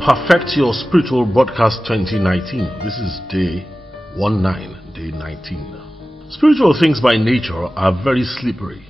Perfect Your Spiritual Broadcast 2019. This is day 19, day 19. Spiritual things by nature are very slippery,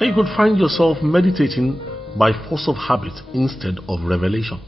and you could find yourself meditating by force of habit instead of revelation.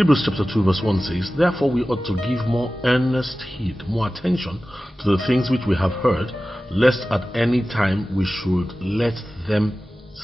Hebrews chapter 2 verse 1 says, Therefore we ought to give more earnest heed, more attention to the things which we have heard, lest at any time we should let them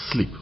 sleep.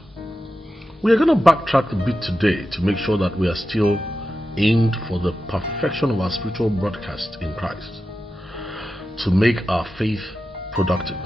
We are going to backtrack a bit today to make sure that we are still aimed for the perfection of our spiritual broadcast in Christ, to make our faith productive.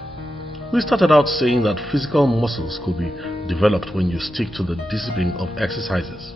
We started out saying that physical muscles could be developed when you stick to the discipline of exercises.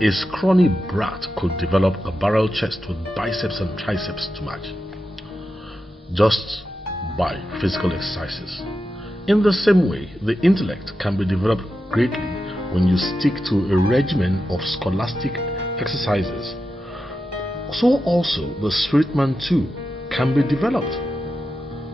A scrawny brat could develop a barrel chest with biceps and triceps to match, just by physical exercises. In the same way, the intellect can be developed greatly when you stick to a regimen of scholastic exercises. So also the spirit man too can be developed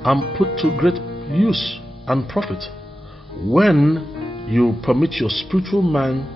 and put to great use and profit when you permit your spiritual man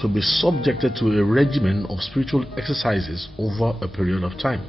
to be subjected to a regimen of spiritual exercises over a period of time.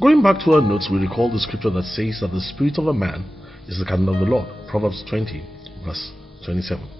Going back to our notes, we recall the scripture that says that the spirit of a man is the candle of the Lord. Proverbs 20, verse 27.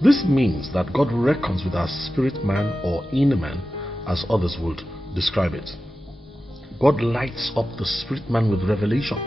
This means that God reckons with our spirit man or inner man, as others would describe it. God lights up the spirit man with revelation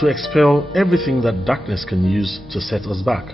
to expel everything that darkness can use to set us back.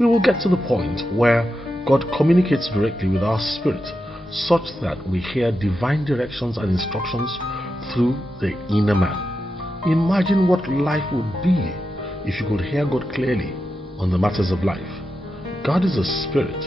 We will get to the point where God communicates directly with our spirit such that we hear divine directions and instructions through the inner man. Imagine what life would be if you could hear God clearly on the matters of life. God is a spirit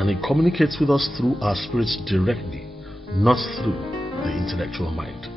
and He communicates with us through our spirits directly, not through the intellectual mind.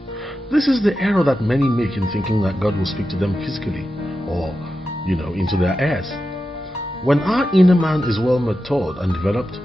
This is the error that many make in thinking that God will speak to them physically or, you know, into their ears. When our inner man is well matured and developed,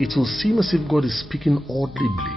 it will seem as if God is speaking audibly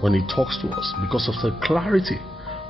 when He talks to us because of the clarity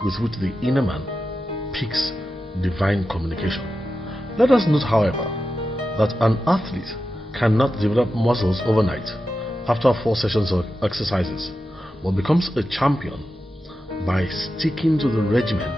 with which the inner man picks divine communication. Let us note, however, that an athlete cannot develop muscles overnight after four sessions of exercises, but becomes a champion by sticking to the regimen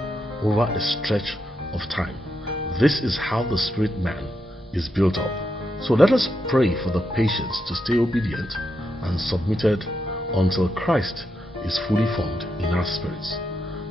over a stretch of time. This is how the spirit man is built up. So let us pray for the patience to stay obedient and submitted until Christ is fully formed in our spirits.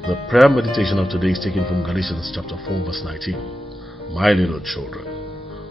The prayer meditation of today is taken from Galatians chapter 4 verse 19. My little children,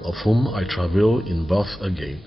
of whom I travail in birth again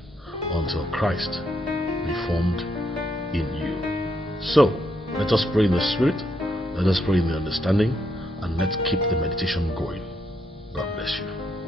until Christ be formed in you. So, let us pray in the Spirit, let us pray in the understanding, and let's keep the meditation going. God bless you.